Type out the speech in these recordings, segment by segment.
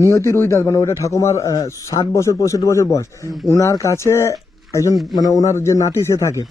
নিয়তি রুইদাস মানে ওটা ঠাকুমার ষাট বছর পঁয়ষট্টি বছর বয়স। ওনার কাছে একজন মানে ওনার যে নাতি সে থাকে।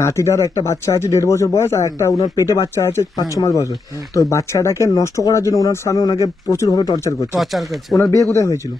নাতিটার একটা বাচ্চা আছে দেড় বছর বয়স আর একটা ওনার পেটে বাচ্চা আছে পাঁচ ছ মাস বয়স। তো ওই বাচ্চাটাকে নষ্ট করার জন্য ওনার স্বামী ওনাকে প্রচুর ভাবে টর্চার করছে। টর্চার করছে। ওনার বিয়ে কোথায় হয়েছিল?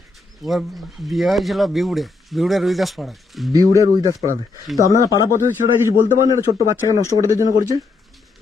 ওর বিয়ে হয়েছিল বিউড়ে বিউড়ে রুইদাস পাড়া বিউড়ে রুইদাস পাড়াতে তো আপনারা পাড়া পদ্ধতি ছেলেটা কিছু বলতে পারেন? এটা ছোট্ট বাচ্চাকে নষ্ট করে দেওয়ার জন্য করছে?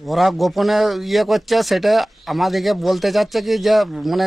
ওরা গোপনে ইয়ে করছে সেটা আমাদেরকে বলতে যাচ্ছে কি যে মানে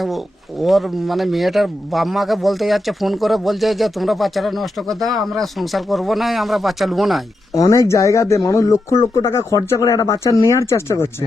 ওর মানে মেয়েটার বাম্মাকে বলতে যাচ্ছে ফোন করে বলছে যে তোমরা বাচ্চাটা নষ্ট করে দাও আমরা সংসার করব না আমরা বাচ্চা নেব না। অনেক জায়গাতে মানুষ লক্ষ লক্ষ টাকা খরচা করে একটা বাচ্চা নেওয়ার চেষ্টা করছে।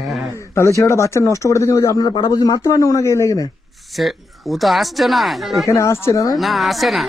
তাহলে ছেলেটা বাচ্চা নষ্ট করে বলছে আপনারা পাড়া পদ্ধতি মারতে পারেন না ওনাকে এই লেগে সে ও তো আসছে না। এখানে আসছে না না? না আসে না।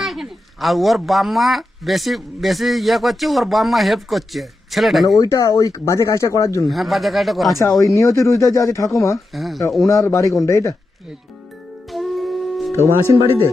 আর ওর বাম্মা বেশি বেশি ইয়ে করছে ওর বাম্মা হেল্প করছে। ছেলেটা মানে ওইটা ওই বাজে কাজটা করার জন্য। হ্যাঁ বাজে কাজটা করে আচ্ছা ওই নিয়তি রুইদাস যে আছে ঠাকুমা হ্যাঁ। ওনার বাড়ি কোনটা এটা ঠাকুমা আছেন বাড়িতে?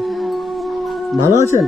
ভালো আছেন?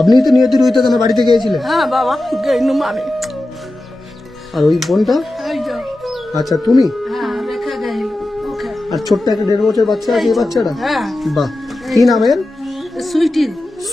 আপনি তো নিয়তি রুইদাস আমার বাড়িতে গিয়েছিলেন। হ্যাঁ বাবা গেইনু মানে আর ওই বোনটা? আচ্ছা তুমি? হ্যাঁ রেখে গেইল ওকে। আর ছোট্ট একটা দেড় বছর বাচ্চা আছে এই বাচ্চাটা? হ্যাঁ। বাহ কি নামের সুইটি।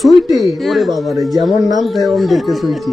সুইটি? ওরে বাবা রে যেমন নাম তেমন দেখতে সুইটি।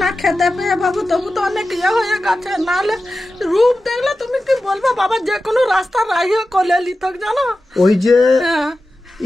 না খেতে পেয়ে বাবু তবু তো অনেক ইয়ে হয়ে গেছে। নাহলে রূপ দেখলে তুমি কি বলবে বাবা যে কোনো রাস্তা রাহিয়ে কলে লিথক জানো? ওই যে হ্যাঁ।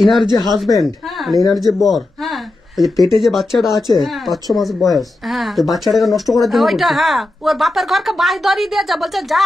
ইনার যে হাজবেন্ড মানে ইনার যে বর হ্যাঁ। এই পেটে যে বাচ্চাটা আছে পাঁচ ছ মাস বয়স হ্যাঁ। তো বাচ্চাটাকে নষ্ট করার জন্য ওইটা হ্যাঁ। ওর বাপের ঘরকে বাই ধরিয়ে দিয়েছে বলছে যা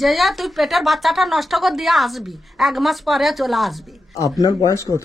যে যা তুই পেটের বাচ্চাটা নষ্ট করে দিয়ে আসবি এক মাস পরে চলে আসবি। আপনার বয়স কত?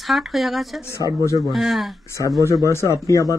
ষাট হয়ে গেছে। ষাট বছর বয়স। হ্যাঁ। ষাট বছর বয়সে আপনি আবার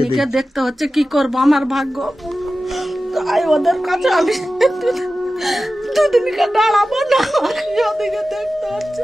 দেখছেন। দেখতে হচ্ছে কি করব? আমার ভাগ্য। তাই ওদের কাছে আমি দুদিনকে দাঁড়াবো না ওদিকে দেখতে হচ্ছে।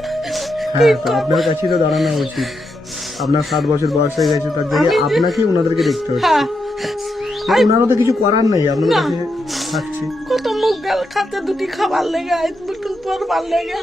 হ্যাঁ তো আপনার কাছেই তো দাঁড়ানো উচিত। আপনার ষাট বছর বয়স হয়ে গেছে তার জন্য আপনাকেই ওনাদেরকে দেখতে হচ্ছে। হ্যাঁ। ওনারও তো কিছু করার নেই আপনার কাছে থাকছে। কত মুখ গাল খাতে দুটি খাবার লেগে দুটুন পরবার লেগে।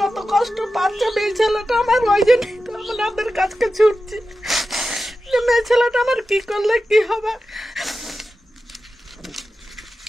কত কষ্ট পাচ্ছে, মেয়ে ছেলেটা আমার ওই জন্যই তো আপনাদের কাছকে ছুটছি। মেয়ে ছেলেটা আমার কি করলে, কি হবে?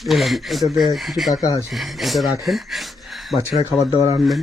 বললাম এটাতে কিছু টাকা আছে, এটা রাখেন, বাচ্চারা খাবার দাবার আনবেন।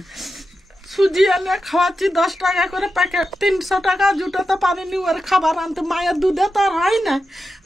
সুজি এনে খাওয়াচ্ছি দশ টাকা করে প্যাকেট তিনশো টাকা জুটাতে পারিনি ওর খাবার আনতে। মায়ের দুধে তো আর হয় না।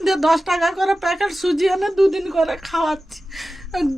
দিয়ে দশ টাকা করে প্যাকেট সুজি এনে দুদিন করে খাওয়াচ্ছি।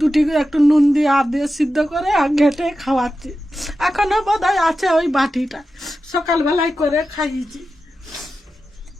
দুটি একটু নুন দিয়ে আর দিয়ে সিদ্ধ করে আর ঘেটে খাওয়াচ্ছি। এখনও বোধ আছে ওই বাটিটা। সকালবেলায় করে খাইয়েছি।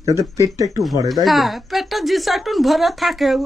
যাতে পেটটা একটু ভরে তাই হ্যাঁ পেটটা জিসা একটু ভরে থাকে ও।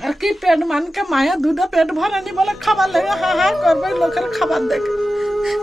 আর কি পেট মানকে মায়ের দুধে পেট ভরেনি বলে খাবার লেগে হা হা করবে লোকের খাবার দেখে।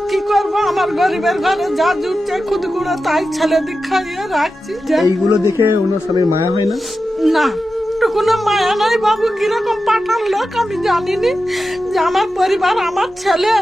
কি করব আমার গরিবের ঘরে যা জুটছে খুদ গুঁড়ো তাই ছেলে দিক খাইয়ে রাখছি এইগুলো দেখে ওনার স্বামীর মায়া হয় না? না টুকুনো মায়া নাই বাবু কীরকম পাঠান লোক আমি জানিনি যে আমার পরিবার আমার ছেলে।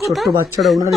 ছোট্ট বাচ্চাটা ওনারই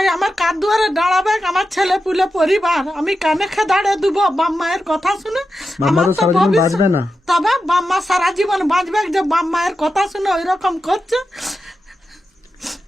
এই আমার কার দুয়ারে দাঁড়াবে? আমার ছেলে পুলে পরিবার। আমি কানে খে দাঁড়িয়ে দেবো। বাম মায়ের কথা শুনে আমার তো সারা জীবন ভবিষ্যৎ- বাঁচবে না। তবে বাম্মা সারা জীবন বাঁচবে যে বাম মায়ের কথা শুনে ওই রকম করছে।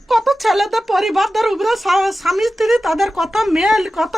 কত ছেলেদের পরিবারদের উপরে স্বামী স্ত্রী তাদের কত মেল কত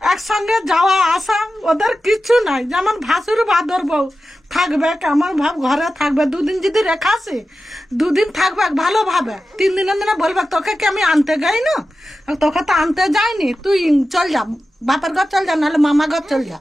একসঙ্গে যাওয়া আসা ওদের কিছু নাই। যেমন ভাসুর বাদর বউ। থাকবে আমার ভাব ঘরে থাকবে? দুদিন যদি রেখা আছে, দুদিন থাকবে ভালোভাবে তিন দিনের দিনে বলবে, তোকে কি আমি আনতে যাই না? তোকে তো আনতে যাইনি। তুই চল যা, বাপের ঘর চল যা, নাহলে মামা ঘর চল যা।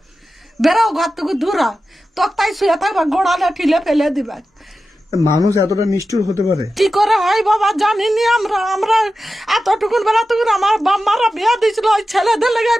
বেরো ঘর থেকে দূর। তোকে তাই শুয়ে থাকবে, গোড়ালে ঠিলে ফেলে দিবে। মানুষ এতটা নিষ্ঠুর হতে পারে? কি করে হয় বাবা জানিনি আমরা আমরা এতটুকুন বেলা তখন আমার বাম্মারা বিয়ে দিয়েছিল ওই ছেলেদের লেগে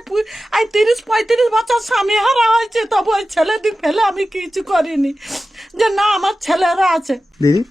এই তিরিশ পঁয়ত্রিশ বছর স্বামী হারা হয়েছে তবু ওই ছেলে দিক ফেলে আমি কিছু করিনি। যে না আমার ছেলেরা আছে। দিদি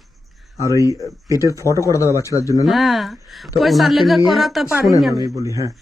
আর ওই পেটের ফটো করাতে হবে বাচ্চাটার জন্য না? হ্যাঁ তো পয়সা ওনাকে লেগে করাতে আমি। আমি বলি হ্যাঁ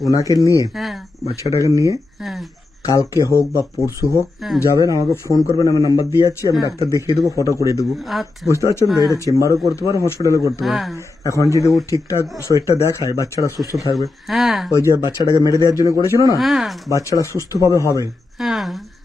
ওনাকে নিয়ে হ্যাঁ। বাচ্চাটাকে নিয়ে হ্যাঁ। কালকে হোক বা পরশু হোক যাবেন আমাকে ফোন করবেন আমি নাম্বার দিয়ে যাচ্ছি আমি ডাক্তার দেখিয়ে দেবো ফটো করে দেবো। আচ্ছা। বুঝতে পারছেন তো? এটা চেম্বারও করতে পারেন হসপিটালে করতে পারে। হ্যাঁ। এখন যদি ও ঠিকঠাক শরীরটা দেখায় বাচ্চারা সুস্থ থাকবে। হ্যাঁ। ওই যে বাচ্চাটাকে মেরে দেওয়ার জন্য করেছিল না? হ্যাঁ। বাচ্চারা সুস্থভাবে হবে।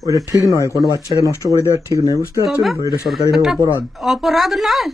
ওইটা ঠিক নয় কোনো বাচ্চাকে নষ্ট করে দেওয়া ঠিক নয় বুঝতে পারছেন? তো এটা সরকারি অপরাধ। অপরাধ নয়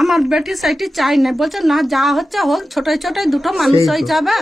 আমার বেটি সাইটি চাই না বলছে না যা হচ্ছে হোক ছোট ছোট দুটো মানুষ হয়ে যাবে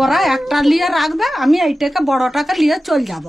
ওরা একটা নিয়ে রাখবে আমি এইটাকে বড়টাকে নিয়ে চল যাব।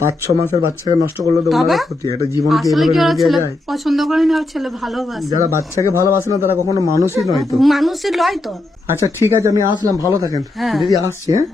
পাঁচ ছ মাসের বাচ্চাকে নষ্ট করলে তো ওনার ক্ষতি একটা জীবন কি এভাবে নিয়ে যায়। পছন্দ করে না ছেলে ভালোবাসে। যারা বাচ্চাকে ভালোবাসে না তারা কখনো মানুষই নয় তো। মানুষই লয় তো। আচ্ছা ঠিক আছে আমি আসলাম ভালো থাকেন। দিদি আসছি হ্যাঁ?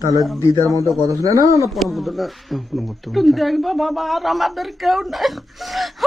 তাহলে দিদার মতো কথা শুনে না না প্রণাম করতে না প্রণাম করতে না। দেখব বাবা আর আমাদের কেউ নাই।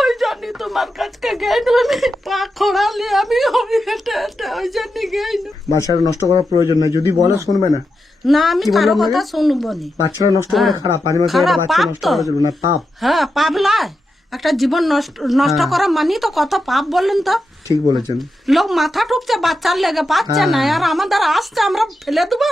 ওই জন্য তোমার কাছকে গেল আমি পা খোড়ালি আমি ওই হেঁটে হেঁটে ওই জন্য গেল বাচ্চারা নষ্ট করার প্রয়োজন নাই যদি বলে শুনবে না। না আমি কারও কথা শুনব নি বাচ্চারা নষ্ট করে খারাপ পাঁচ মাসের একটা বাচ্চা নষ্ট করে চলবে না পাপ। হ্যাঁ পাপ লয় একটা জীবন নষ্ট নষ্ট করা মানি তো কত পাপ বললেন তো। ঠিক বলেছেন। লোক মাথা ঠুকছে বাচ্চার লেগে পাচ্ছে না। আর আমাদের আসছে আমরা ফেলে দেবো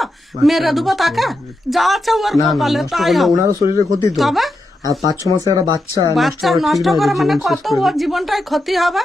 মেরে দেবো তাকে। যা আছে ওর কপালে তাই। ওনারও শরীরে ক্ষতি তো। তবে? আর পাঁচ ছ মাসে একটা বাচ্চা বাচ্চা নষ্ট করে মানে কত ওর জীবনটাই ক্ষতি হবে।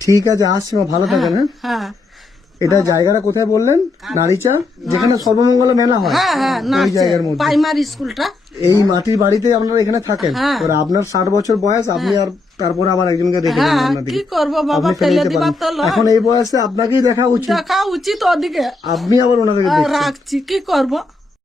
ঠিক আছে আসছি ভালো থাকেন হ্যাঁ। হ্যাঁ। এটা জায়গাটা কোথায় বললেন? নারীচা? যেখানে সর্বমঙ্গলা মেলা হয়। হ্যাঁ হ্যাঁ ওই জায়গার মধ্যে। প্রাইমারি স্কুলটা এই মাটির বাড়িতে আপনারা এখানে থাকেন? আর এবার আপনার ষাট বছর বয়স আপনি আর তারপরে আবার একজনকে রেখে হ্যাঁ আপনার কি করব বাবা ফেলে তো এখন এই বয়সে আপনাকেই দেখা উচিত। দেখা উচিত ওদিকে। আপনি আবার ওনাদেরকে দেখছেন। রাখছি। কি করব?